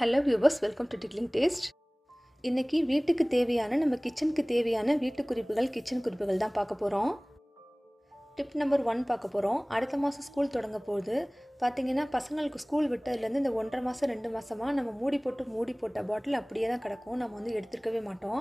Hello viewers welcome to tickling taste இன்றைக்கி வீட்டுக்கு தேவையான நம்ம கிச்சனுக்கு தேவையான வீட்டு குறிப்புகள் கிச்சன் குறிப்புகள் தான் பார்க்க போகிறோம் டிப் நம்பர் ஒன் பார்க்க போகிறோம் அடுத்த மாதம் ஸ்கூல் தொடங்க போகுது. பார்த்தீங்கன்னா பசங்களுக்கு ஸ்கூல் விட்டதுலேருந்து இந்த ஒன்றரை மாதம் ரெண்டு மாதமாக நம்ம மூடி போட்டு மூடி போட்ட பாட்டில் அப்படியே தான் கிடக்கும். நம்ம வந்து எடுத்துருக்கவே மாட்டோம்.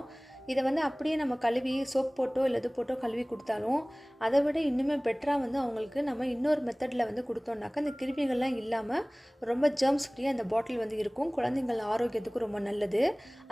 இதை வந்து அப்படியே நம்ம கழுவி சோப் போட்டோ இல்லை இது போட்டோ கழுவி கொடுத்தாலும் அதை விட இன்னுமே பெட்டராக வந்து அவங்களுக்கு நம்ம இன்னொரு மெத்தடில் வந்து கொடுத்தோம்னாக்கா அந்த கிருமிகள்லாம் இல்லாமல் ரொம்ப ஜெர்ம்ஸ் ஃப்ரீயாக அந்த பாட்டில் வந்து இருக்கும். குழந்தைங்கள் ஆரோக்கியத்துக்கு ரொம்ப நல்லது.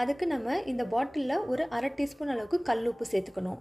அதுக்கு நம்ம இந்த பாட்டிலில் ஒரு அரை டீஸ்பூன் அளவுக்கு கல் உப்பு சேர்த்துக்கணும்.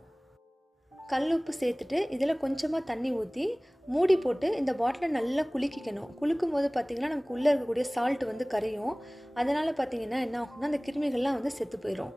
கல் உப்பு சேர்த்துட்டு இதில் கொஞ்சமாக தண்ணி ஊற்றி மூடி போட்டு இந்த பாட்டிலை நல்லா குலுக்கிக்கணும் குலுக்கும் போது பார்த்திங்கன்னா நமக்கு உள்ளே இருக்கக்கூடிய சால்ட் வந்து கரையும். அதனால் பார்த்திங்கன்னா என்ன ஆகும்னா அந்த கிருமிகள்லாம் வந்து செத்து போயிடும்.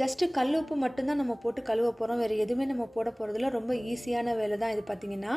ஜஸ்ட்டு கல் உப்பு மட்டும்தான் நம்ம போட்டு கழுவ போகிறோம் வேறு எதுவுமே நம்ம போட போகிறதில்ல ரொம்ப ஈஸியான வேலை தான் இது பார்த்திங்கன்னா.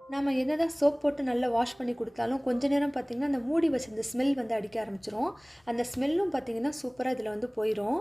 நம்ம என்ன தான் சோப் போட்டு நல்லா வாஷ் பண்ணி கொடுத்தாலும் கொஞ்ச நேரம் பார்த்திங்கன்னா அந்த மூடி வச்சிருந்த ஸ்மெல் வந்து அடிக்க ஆரம்பிச்சிரும். அந்த ஸ்மெல்லும் பார்த்திங்கன்னா சூப்பராக இதில் வந்து போயிடும்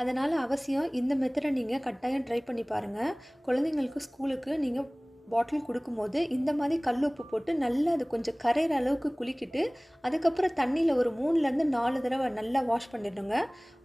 அதனால் அவசியம் இந்த மெத்தடை நீங்கள் கட்டாயம் ட்ரை பண்ணி பாருங்கள் குழந்தைங்களுக்கு ஸ்கூலுக்கு நீங்கள் பாட்டில் கொடுக்கும்போது இந்த மாதிரி கல் உப்பு போட்டு நல்லா அது கொஞ்சம் கரையிற அளவுக்கு குளிக்கிட்டு அதுக்கப்புறம் தண்ணியில் ஒரு மூணுலேருந்து நாலு தடவை நல்லா வாஷ் பண்ணிடணுங்க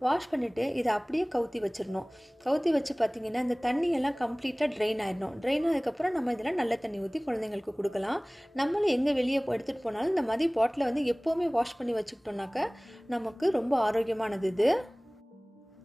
வாஷ் பண்ணிவிட்டு இதை அப்படியே கவுத்தி வச்சிடணும். கவுத்தி வச்சு பார்த்திங்கன்னா இந்த தண்ணியெல்லாம் கம்ப்ளீட்டாக ட்ரெயின் ஆயிடணும். ட்ரெயின் ஆனதுக்கப்புறம் நம்ம இதில் நல்ல தண்ணி ஊற்றி குழந்தைங்களுக்கு கொடுக்கலாம். நம்மளும் எங்கே வெளியே எடுத்துகிட்டு போனாலும் இந்த மாதிரி பாட்டிலை வந்து எப்போவுமே வாஷ் பண்ணி வச்சுக்கிட்டோம்னாக்க நமக்கு ரொம்ப ஆரோக்கியமானது இது.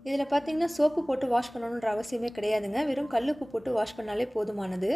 இதில் பார்த்தீங்கன்னா சோப்பு போட்டு வாஷ் பண்ணணுன்ற அவசியமே கிடையாதுங்க. வெறும் கல்லுப்பு போட்டு வாஷ் பண்ணாலே போதுமானது.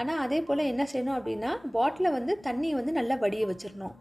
ஆனால் அதே போல் என்ன செய்யணும் அப்படின்னா பாட்டிலை வந்து தண்ணியை வந்து நல்லா வடிய வச்சிடணும்.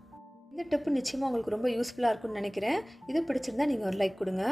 இந்த டிப்பு நிச்சயமாக உங்களுக்கு ரொம்ப யூஸ்ஃபுல்லாக இருக்கும்னு நினைக்கிறேன். இது பிடிச்சிருந்தா நீங்கள் ஒரு லைக் கொடுங்க.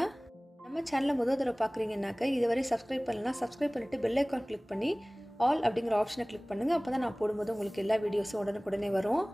நம்ம சேனலை முதல் தடவை பார்க்குறீங்கன்னாக்க இதுவரை சப்ஸ்கிரைப் பண்ணலாம் சப்ஸ்கிரைப் பண்ணிவிட்டு பெல் ஐக்கான் கிளிக் பண்ணி ஆல் அப்படிங்கிற ஆப்ஷனை கிளிக் பண்ணுங்கள் அப்போ தான் நான் போடும்போது உங்களுக்கு எல்லா வீடியோஸும் உடனுக்குடனே வரும்.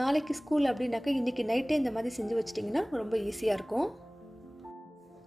நாளைக்கு ஸ்கூல் அப்படின்னாக்கா இன்றைக்கி நைட்டே இந்த மாதிரி செஞ்சு வச்சிட்டிங்கன்னா ரொம்ப ஈஸியாக இருக்கும்.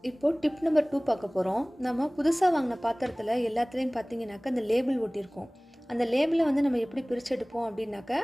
இப்போது டிப் நம்பர் டூ பார்க்க போகிறோம் நம்ம புதுசாக வாங்கின பாத்திரத்தில் எல்லாத்துலேயும் பார்த்தீங்கன்னாக்கா அந்த லேபிள் ஒட்டியிருக்கோம். அந்த லேபிளை வந்து நம்ம எப்படி பிரிச்செடுப்போம் எடுப்போம் அப்படின்னாக்கா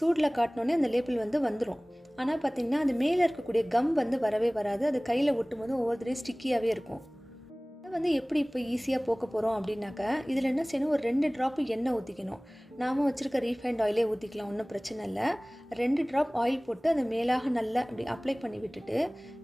சூடில் காட்டினோன்னே அந்த லேபிள் வந்து வந்துடும் ஆனால் பார்த்திங்கன்னா அது மேலே இருக்கக்கூடிய கம் வந்து வரவே வராது. அது கையில் ஒட்டும் போது ஒவ்வொருத்தரையும் ஸ்டிக்கியாகவே இருக்கும். வந்து எப்படி இப்போ ஈஸியாக போக்க போகிறோம் அப்படின்னாக்கா இதில் என்ன செய்யணும்? ஒரு ரெண்டு ட்ராப்பு எண்ணெய் ஊற்றிக்கணும் நாம் வச்சுருக்க ரீஃபைண்ட் ஆயிலே ஊற்றிக்கலாம் ஒன்றும் பிரச்சனை இல்லை. ரெண்டு ட்ராப் ஆயில் போட்டு அதை மேலாக நல்லா அப்படி அப்ளை பண்ணி விட்டுட்டு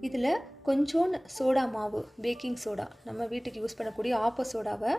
இதில் கொஞ்சோண்டு சோடா மாவு பேக்கிங் சோடா நம்ம வீட்டுக்கு யூஸ் பண்ணக்கூடிய ஆப்ப சோடாவை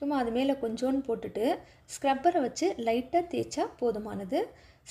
சும்மா அது மேலே கொஞ்சோன்னு போட்டுட்டு ஸ்க்ரப்பரை வச்சு லைட்டாக தேய்ச்சா போதுமானது.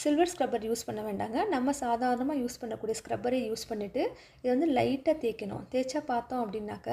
சில்வர் ஸ்க்ரப்பர் யூஸ் பண்ண வேண்டாங்க. நம்ம சாதாரணமாக யூஸ் பண்ணக்கூடிய ஸ்க்ரப்பரை யூஸ் பண்ணிவிட்டு இதை வந்து லைட்டாக தேய்க்கணும். தேய்ச்சா பார்த்தோம் அப்படின்னாக்க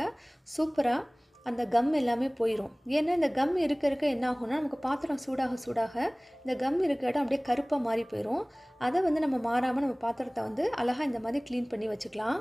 சூப்பராக அந்த கம் எல்லாமே போயிடும் ஏன்னா இந்த கம் இருக்க இருக்க என்ன ஆகும்னா நமக்கு பாத்திரம் சூடாக சூடாக இந்த கம் இருக்க இடம் அப்படியே கருப்பாக மாறி போயிடும் அதை வந்து நம்ம மாறாமல் நம்ம பாத்திரத்தை வந்து அழகாக இந்த மாதிரி க்ளீன் பண்ணி வச்சுக்கலாம்.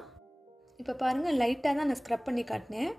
இப்போ பாருங்கள் லைட்டாக தான் நான் ஸ்க்ரப் பண்ணி காட்டினேன்.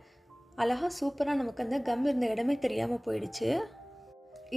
அழகாக சூப்பராக நமக்கு அந்த கம் இருந்த இடமே தெரியாமல் போயிடுச்சு.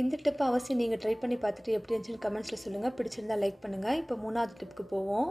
இந்த டிப்பை அவசியம் நீங்கள் ட்ரை பண்ணி பார்த்துட்டு எப்படி இருந்துச்சுன்னு கமெண்ட்ஸில் சொல்லுங்கள் பிடிச்சிருந்தா லைக் பண்ணுங்கள் இப்போ மூணாவது டிப்புக்கு போவோம்.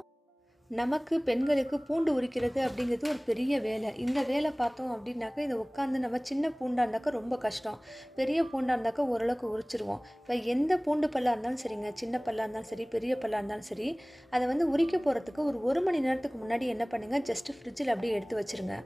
நமக்கு பெண்களுக்கு பூண்டு உரிக்கிறது அப்படிங்கிறது ஒரு பெரிய வேலை. இந்த வேலை பார்த்தோம் அப்படின்னாக்கா இதை உட்காந்து நம்ம சின்ன பூண்டாக இருந்தாக்கா ரொம்ப கஷ்டம். பெரிய பூண்டாக இருந்தாக்கா ஓரளவுக்கு உரிச்சிருவோம். இப்போ எந்த பூண்டு பல்லாக இருந்தாலும் சரிங்க. சின்ன பல்லாக இருந்தாலும் சரி பெரிய பல்லாக இருந்தாலும் சரி அதை வந்து உரிக்க போகிறதுக்கு ஒரு ஒரு மணி நேரத்துக்கு முன்னாடி என்ன பண்ணுங்கள் ஜஸ்ட்டு ஃப்ரிட்ஜில் அப்படியே எடுத்து வச்சுருங்க.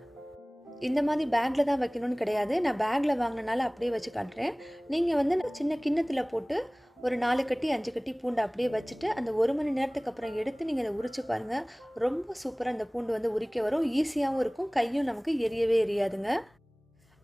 இந்த மாதிரி பேக்கில் தான் வைக்கணும்னு கிடையாது. நான் பேக்கில் வாங்கினனால அப்படியே வச்சு காட்டுறேன். நீங்கள் வந்து சின்ன கிண்ணத்தில் போட்டு ஒரு நாலு கட்டி அஞ்சு கட்டி பூண்டை அப்படியே வச்சுட்டு அந்த ஒரு மணி நேரத்துக்கு அப்புறம் எடுத்து நீங்கள் அதை உரிச்சு பாருங்கள் ரொம்ப சூப்பராக அந்த பூண்டு வந்து உரிக்க வரும். ஈஸியாகவும் இருக்கும். கையும் நமக்கு எரியவே எரியாதுங்க.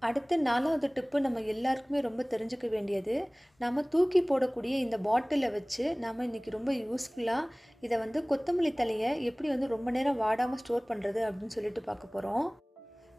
அடுத்து நாலாவது டிப்பு நம்ம எல்லாருக்குமே ரொம்ப தெரிஞ்சுக்க வேண்டியது. நம்ம தூக்கி போடக்கூடிய இந்த பாட்டிலை வச்சு நம்ம இன்றைக்கி ரொம்ப யூஸ்ஃபுல்லாக இதை வந்து கொத்தமல்லி தலையை எப்படி வந்து ரொம்ப நேரம் வாடாமல் ஸ்டோர் பண்ணுறது அப்படின்னு சொல்லிட்டு பார்க்க போகிறோம்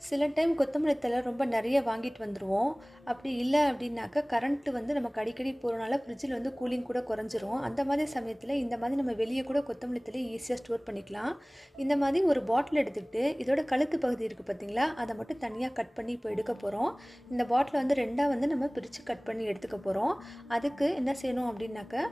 சில டைம் கொத்தமல்லி தலை ரொம்ப நிறைய வாங்கிட்டு வந்துடுவோம் அப்படி இல்லை அப்படின்னாக்கா கரண்ட்டு வந்து நமக்கு அடிக்கடி போகிறனால ஃப்ரிட்ஜில் வந்து கூலிங் கூட குறைஞ்சிரும். அந்த மாதிரி சமயத்தில் இந்த மாதிரி நம்ம வெளியே கூட கொத்தமல்லி தலை ஈஸியாக ஸ்டோர் பண்ணிக்கலாம். இந்த மாதிரி ஒரு பாட்டில் எடுத்துக்கிட்டு இதோட கழுத்து பகுதி இருக்குது பார்த்தீங்களா? அதை மட்டும் தனியாக கட் பண்ணி இப்போ எடுக்க போகிறோம் இந்த பாட்டிலை வந்து ரெண்டாக வந்து நம்ம பிரித்து கட் பண்ணி எடுத்துக்க போகிறோம் அதுக்கு என்ன செய்யணும் அப்படின்னாக்கா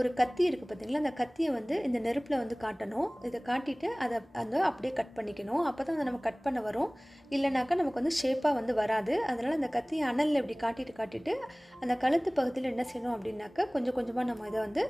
ஒரு கத்தி இருக்குது பார்த்தீங்களா? அந்த கத்தியை வந்து இந்த நெருப்பில் வந்து காட்டணும். இதை காட்டிட்டு அதை அந்த அப்படியே கட் பண்ணிக்கணும். அப்போ தான் அதை நம்ம கட் பண்ண வரும். இல்லைனாக்கா நமக்கு வந்து ஷேப்பாக வந்து வராது. அதனால் அந்த கத்தியை அனலில் இப்படி காட்டிட்டு காட்டிட்டு அந்த கழுத்து பகுதியில் என்ன செய்யணும் அப்படின்னாக்கா கொஞ்சம் கொஞ்சமாக நம்ம இதை வந்து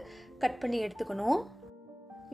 கட் பண்ணி எடுத்துக்கணும்.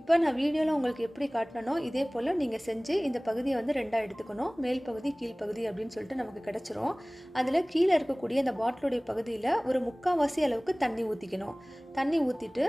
இப்போ நான் வீடியோவில் உங்களுக்கு எப்படி காட்டினனோ இதே போல் நீங்கள் செஞ்சு இந்த பகுதியை வந்து ரெண்டாக எடுத்துக்கணும். மேல் பகுதி கீழ் பகுதி அப்படின்னு சொல்லிட்டு நமக்கு கிடச்சிரும். அதில் கீழே இருக்கக்கூடிய அந்த பாட்டிலுடைய பகுதியில் ஒரு முக்கால்வாசி அளவுக்கு தண்ணி ஊற்றிக்கணும் தண்ணி ஊற்றிட்டு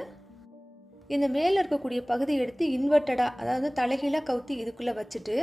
இந்த மேலே இருக்கக்கூடிய பகுதி எடுத்து இன்வெர்ட்டடாக அதாவது தலைகீழாக கவுத்தி இதுக்குள்ளே வச்சுட்டு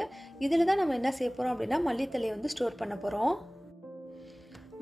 இதில் தான் நம்ம என்ன செய்ய போகிறோம் அப்படின்னா மல்லித்தலையை வந்து ஸ்டோர் பண்ண போகிறோம்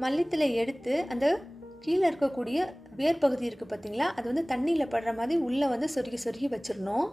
மல்லித்தலை எடுத்து அந்த கீழே இருக்கக்கூடிய வேர் பகுதி இருக்குது பார்த்தீங்களா அது வந்து தண்ணியில் படுற மாதிரி உள்ளே வந்து சொருகி சொருகி வச்சிடணும்.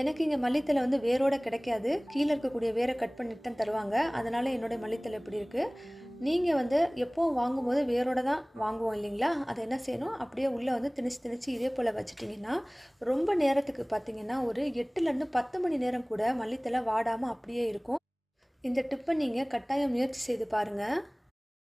எனக்கு இங்கே மல்லித்தலை வந்து வேரோட கிடைக்காது. கீழே இருக்கக்கூடிய வேரை கட் பண்ணிட்டு தான் தருவாங்க. அதனால் என்னுடைய மல்லித்தலை இப்படி இருக்குது நீங்கள் வந்து எப்போவும் வாங்கும்போது வேரோட தான் வாங்குவோம் இல்லைங்களா? அதை என்ன செய்யணும்? அப்படியே உள்ளே வந்து திணிச்சு திணிச்சு இதே போல் வச்சுட்டிங்கன்னா ரொம்ப நேரத்துக்கு பார்த்தீங்கன்னா ஒரு எட்டுலேருந்து பத்து மணி நேரம் கூட மல்லித்தலை வாடாமல் அப்படியே இருக்கும். இந்த டிப்பை நீங்கள் கட்டாயம் முயற்சி செய்து பாருங்கள்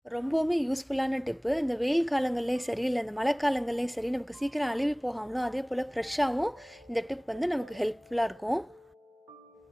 ரொம்பவுமே யூஸ்ஃபுல்லான டிப்பு. இந்த வெயில் காலங்கள்லேயும் சரி இல்லை இந்த மழை காலங்கள்லேயும் சரி நமக்கு சீக்கிரம் அழுவி போகாமலும் அதே போல் ஃப்ரெஷ்ஷாகவும் இந்த டிப் வந்து நமக்கு ஹெல்ப்ஃபுல்லாக இருக்கும்.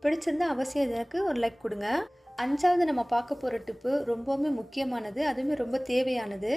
பிடிச்சிருந்தா அவசியம் இதற்கு ஒரு லைக் கொடுங்க. அஞ்சாவது நம்ம பார்க்க போகிற டிப்பு ரொம்பவுமே முக்கியமானது அதுவுமே ரொம்ப தேவையானது.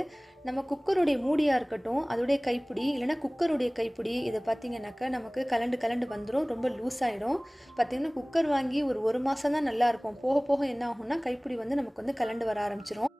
நம்ம குக்கருடைய மூடியாக இருக்கட்டும் அதோடைய கைப்பிடி இல்லைனா குக்கருடைய கைப்பிடி இதை பார்த்தீங்கன்னாக்கா நமக்கு கலண்டு கலண்டு வந்துடும் ரொம்ப லூஸ் ஆகிடும் பார்த்திங்கன்னா குக்கர் வாங்கி ஒரு ஒரு மாதம் தான் நல்லாயிருக்கும் போக போக என்ன ஆகும்னா கைப்பிடி வந்து நமக்கு வந்து கலண்டு வர ஆரம்பிச்சிடும்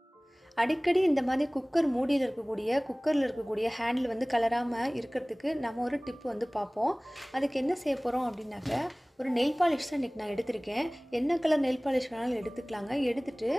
அடிக்கடி இந்த மாதிரி குக்கர் மூடியில் இருக்கக்கூடிய குக்கரில் இருக்கக்கூடிய ஹேண்டில் வந்து கலராமல் இருக்கிறதுக்கு நம்ம ஒரு டிப் வந்து பார்ப்போம். அதுக்கு என்ன செய்ய போகிறோம் அப்படின்னாக்க ஒரு நெயில் பாலிஷ் தான் இன்றைக்கி நான் எடுத்திருக்கேன். என்ன கலர் நெயில் பாலிஷ் வேணாலும் எடுத்துக்கலாங்க. எடுத்துட்டு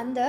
அந்த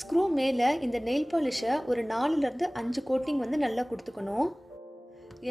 ஸ்க்ரூ மேலே இந்த நெயில் பாலிஷை ஒரு நாலுலேருந்து அஞ்சு கோட்டிங் வந்து நல்லா கொடுத்துக்கணும்.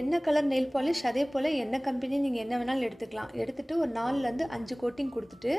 என்ன கலர் நெயில் பாலிஷ் அதே போல் என்ன கம்பெனி நீங்கள் என்ன வேணாலும் எடுத்துக்கலாம். எடுத்துகிட்டு ஒரு நாலுலேருந்து அஞ்சு கோட்டிங் கொடுத்துட்டு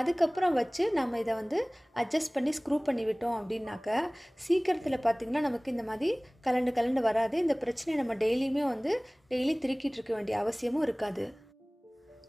அதுக்கப்புறம் வச்சு நம்ம இதை வந்து அட்ஜஸ்ட் பண்ணி ஸ்க்ரூ பண்ணி விட்டோம் அப்படின்னாக்க சீக்கிரத்தில் பார்த்திங்கன்னா நமக்கு இந்த மாதிரி கலண்டு கலண்டு வராது. இந்த பிரச்சனையை நம்ம டெய்லியுமே வந்து டெய்லி திருக்கிட்டு இருக்க வேண்டிய அவசியமும் இருக்காது.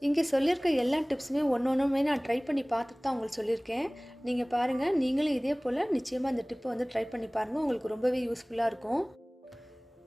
இங்கே சொல்லியிருக்க எல்லா டிப்ஸுமே ஒன்று ஒன்றுமே நான் ட்ரை பண்ணி பார்த்துட்டு தான் உங்களுக்கு சொல்லியிருக்கேன். நீங்கள் பாருங்கள் நீங்களும் இதே போல் நிச்சயமாக இந்த டிப்பை வந்து ட்ரை பண்ணி பாருங்கள் உங்களுக்கு ரொம்பவே யூஸ்ஃபுல்லாக இருக்கும்.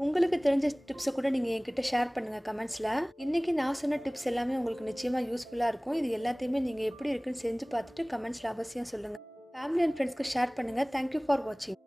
உங்களுக்கு தெரிஞ்ச டிப்ஸை கூட நீங்கள் என்கிட்ட ஷேர் பண்ணுங்கள் கமெண்ட்ஸில். இன்றைக்கி நான் சொன்ன டிப்ஸ் எல்லாமே உங்களுக்கு நிச்சயமாக யூஸ்ஃபுல்லாக இருக்கும். இது எல்லாத்தையுமே நீங்கள் எப்படி இருக்குன்னு செஞ்சு பார்த்துட்டு கமெண்ட்ஸில் அவசியம் சொல்லுங்கள் ஃபேமிலி அண்ட் ஃப்ரெண்ட்ஸ்க்கு ஷேர் பண்ணுங்கள் தேங்க்யூ ஃபார் வாட்சிங்